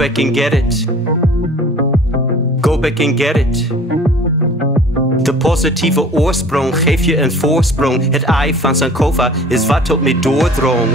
back and get it. Go back and get it. De positieve oorsprong geeft je een voorsprong. Het ei van Sankova is wat op me doordrong.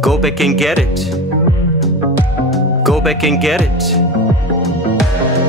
Go back and get it. Go back and get it.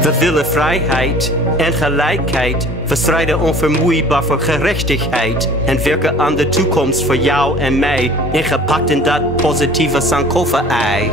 We willen vrijheid en gelijkheid. We strijden onvermoeibaar voor gerechtigheid. En werken aan de toekomst voor jou en mij. Ingepakt in dat positieve Sankofa-ei.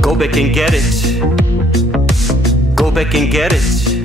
Go back and get it. Go back and get it.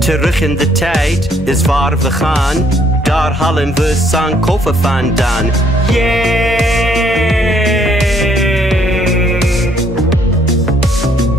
Terug in de tijd is waar we gaan. Daar halen we Sankofa vandaan. Yeah!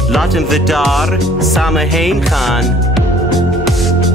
Laten we daar samen heen gaan.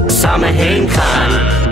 Samen heen gaan.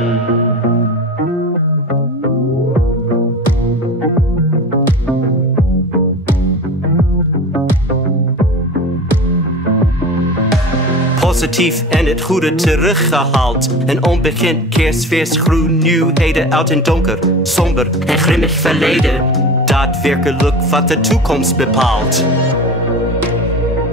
Positief en het goede teruggehaald. Een onbekend keersfeest groen nieuwheden uit in donker, somber en grimmig verleden. Daadwerkelijk wat de toekomst bepaalt.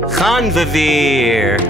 Gaan we weer.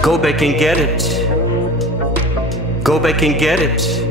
Go back and get it. Go back and get it.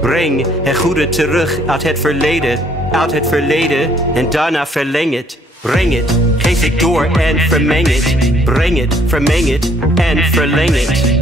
Breng het goede terug uit het verleden, uit het verleden en daarna verleng het. Breng het, geef ik door en vermeng het. Breng het, vermeng het en verleng het.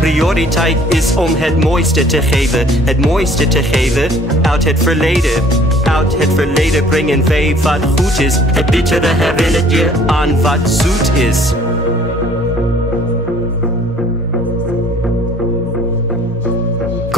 Prioriteit is om het mooiste te geven, het mooiste te geven uit het verleden. Uit het verleden brengen wij wat goed is. Het bittere herinnert je aan wat zoet is.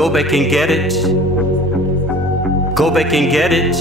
Go back and get it. Go back and get it.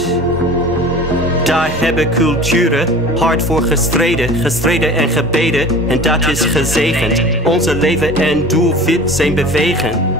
Daar hebben culturen hard voor gestreden, gestreden en gebeden. En dat is gezegend. Onze leven en doelwit zijn bewegen.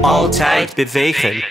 Altijd bewegen.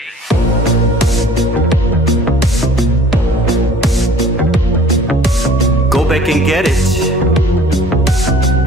Go back and get it.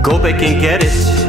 Go back and get it.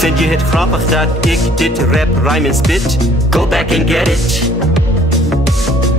Vind je het grappig dat ik dit rap rhyme spit? Go back and get it.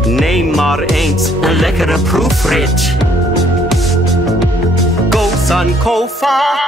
Neem maar eens een lekkere proefrit. Go Sankofa.